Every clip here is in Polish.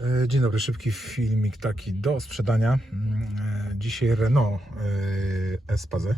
E, Dzień dobry, szybki filmik taki do sprzedania. Mm, e, Dzisiaj Renault e, Espace.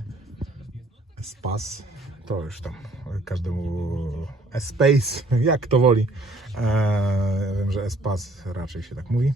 Espas, to już tam każdemu Espace, jak to woli. Wiem, że Espas raczej się tak mówi.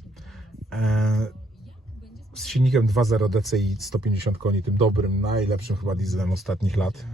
Z silnikiem 2.0 DCI 150 koni, tym dobrym, najlepszym chyba dieslem ostatnich lat.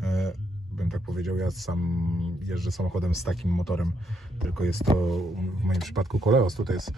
Bym tak powiedział, ja sam jeżdżę samochodem z takim motorem, tylko jest to w moim przypadku Koleos. Tutaj jest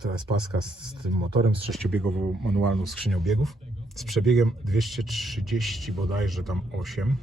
to jest paska z, tym motorem, z sześciobiegową manualną skrzynią biegów, z przebiegiem 230 bodajże tam 8.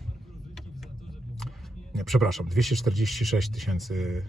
Nie, przepraszam, 246 tysięcy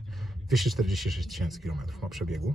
246 tysięcy kilometrów ma przebiegu.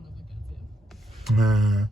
E, e,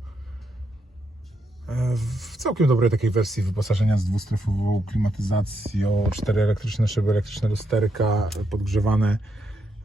w całkiem dobrej takiej wersji wyposażenia z dwustrefową klimatyzacją, cztery elektryczne szyby, elektryczne lusterka, podgrzewane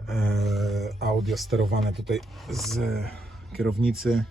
e, audio sterowane tutaj z kierownicy.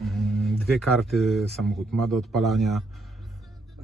Mm, Dwie karty samochód ma do odpalania. E,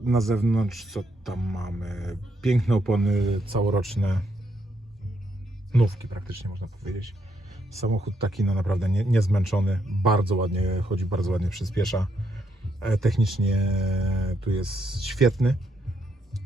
Na zewnątrz co tam mamy? Piękne opony całoroczne. Nówki praktycznie można powiedzieć. Samochód taki no naprawdę nie, niezmęczony. Bardzo ładnie chodzi, bardzo ładnie przyspiesza. E, Technicznie tu jest świetny.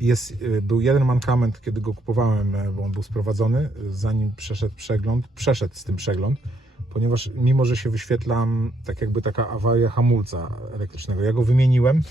Jest, y, był jeden mankament, kiedy go kupowałem, e, bo on był sprowadzony, zanim przeszedł przegląd, przeszedł z tym przegląd, ponieważ mimo, że się wyświetla mm, tak jakby taka awaria hamulca elektrycznego, ja go wymieniłem,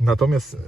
natomiast e,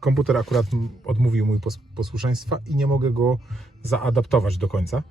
komputer akurat odmówił mój pos- posłuszeństwa i nie mogę go zaadaptować do końca.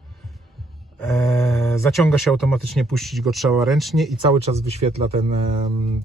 E, zaciąga się automatycznie, puścić go trzeba ręcznie i cały czas wyświetla ten,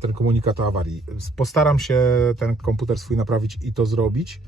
ten komunikat o awarii. Postaram się ten komputer swój naprawić i to zrobić,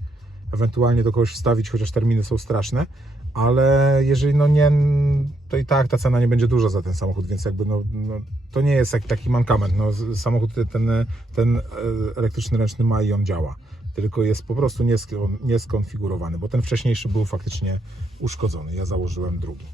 ewentualnie do kogoś wstawić, chociaż terminy są straszne, ale jeżeli no nie, to i tak ta cena nie będzie duża za ten samochód, więc jakby no, no to nie jest taki mankament. No, samochód ten, ten e, elektryczny ręczny ma i on działa, tylko jest po prostu niesko- nieskonfigurowany, bo ten wcześniejszy był faktycznie uszkodzony. Ja założyłem drugi.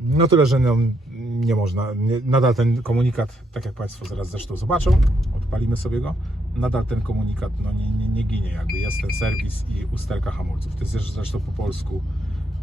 No tyle, że no, nie można. Nie, nadal ten komunikat, tak jak Państwo zaraz zresztą zobaczą, odpalimy sobie go. Nadal ten komunikat no, nie, nie, nie ginie, jakby jest ten serwis i usterka hamulców. To jest zresztą po polsku.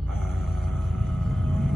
Eee,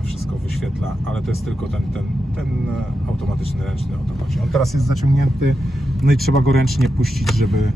wszystko wyświetla, ale to jest tylko ten, ten, ten e, automatyczny ręczny chodzi. On teraz jest zaciągnięty, no i trzeba go ręcznie puścić, żeby,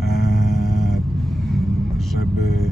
e, żeby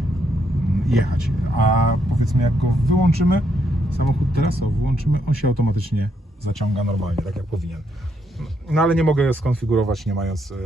jechać. A powiedzmy, jak go wyłączymy, samochód teraz o, włączymy, on się automatycznie zaciąga normalnie, tak jak powinien. No ale nie mogę skonfigurować nie mając e,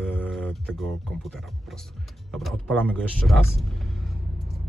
tego komputera po prostu. Dobra, odpalamy go jeszcze raz,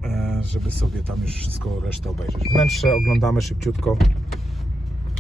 e, żeby sobie tam już wszystko resztę obejrzeć. Wnętrze oglądamy szybciutko.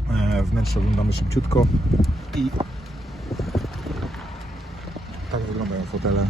E, wnętrze oglądamy szybciutko i tak wyglądają fotele.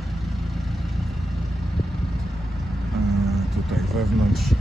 E, tutaj wewnątrz.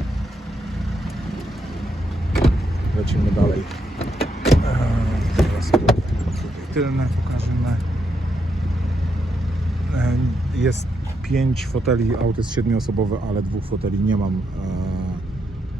Lecimy dalej. E, Teraz tutaj tylne pokażemy. E, Jest pięć foteli, auto jest siedmioosobowe, ale dwóch foteli nie mam. E,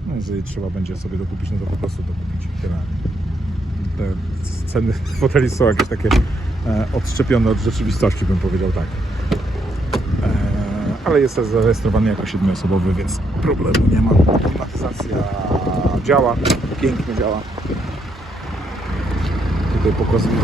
No jeżeli trzeba będzie sobie dokupić, no to po prostu dokupić tyle. Te ceny foteli są jakieś takie e, odszczepione od rzeczywistości, bym powiedział tak. Ale jest zarejestrowany jako siedmioosobowy, więc problemu nie ma. Klimatyzacja działa, pięknie działa. Tutaj pokazuję.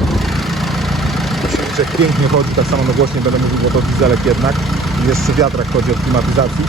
Silniczek pięknie chodzi, tak samo no głośniej będę mówił, bo to dieselek jednak. I jeszcze wiatrak chodzi od klimatyzacji.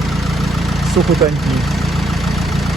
Suchuteńki.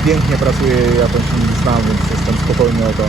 Pięknie pracuje, ja ten silnik znam, więc jestem spokojny o to,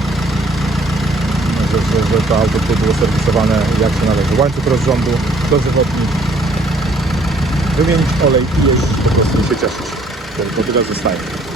że, że, że to auto tutaj było serwisowane jak się należy. Łańcuch rozrządu, dozywotnik, wymienić olej i jeździć po prostu się cieszyć. Tyle zostaje.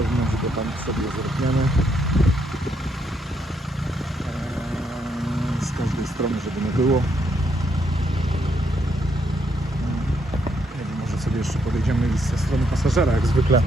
Na zewnątrz go tam sobie zerkniemy. Eee, Z każdej strony, żeby nie było. Eee, może sobie jeszcze podejdziemy ze strony pasażera, jak zwykle.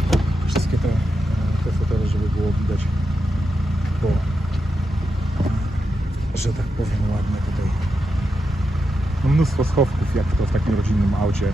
Wszystkie te, e, te fotele, żeby było widać po, że tak powiem, ładnie tutaj no mnóstwo schowków, jak to w takim rodzinnym aucie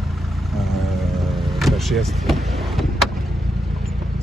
też jest.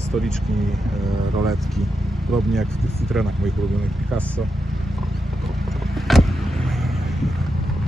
Stoliczki, e, roletki, podobnie jak w tych Citroenach moich ulubionych Picasso.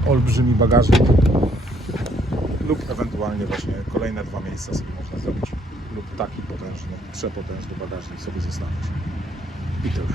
Olbrzymi bagażnik lub ewentualnie właśnie kolejne dwa miejsca sobie można zrobić lub taki potężny, przepotężny bagażnik sobie zostawić. I tyle.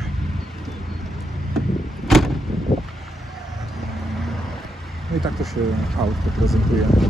No i tak to się auto prezentuje. Mm,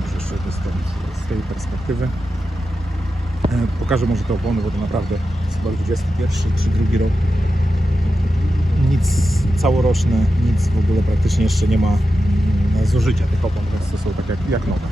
Może jeszcze dostać z tej perspektywy. E, Pokażę może te opony, bo to naprawdę chyba 21 czy drugi rok. Nic całoroczne, nic w ogóle praktycznie jeszcze nie ma mm, zużycia tych opon, więc to są tak jak, jak nowe.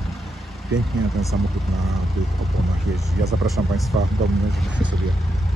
Pięknie ten samochód na tych oponach jeździ. Ja zapraszam Państwa do mnie, żebyście sobie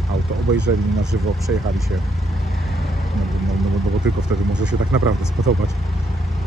auto obejrzeli na żywo, przejechali się no, no, no, bo- no bo tylko wtedy może się tak naprawdę spodobać.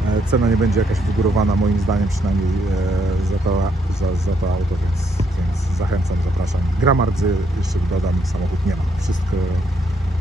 E, Cena nie będzie jakaś wygórowana, moim zdaniem przynajmniej e, za to, za, za to auto, więc, więc zachęcam, zapraszam. Gramardzy jeszcze dodam, samochód nie ma. Wszystko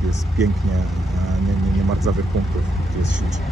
jest pięknie, nie, nie, nie ma punktów, jest ślicznie.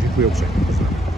Dziękuję uprzejmie, pozdrawiam.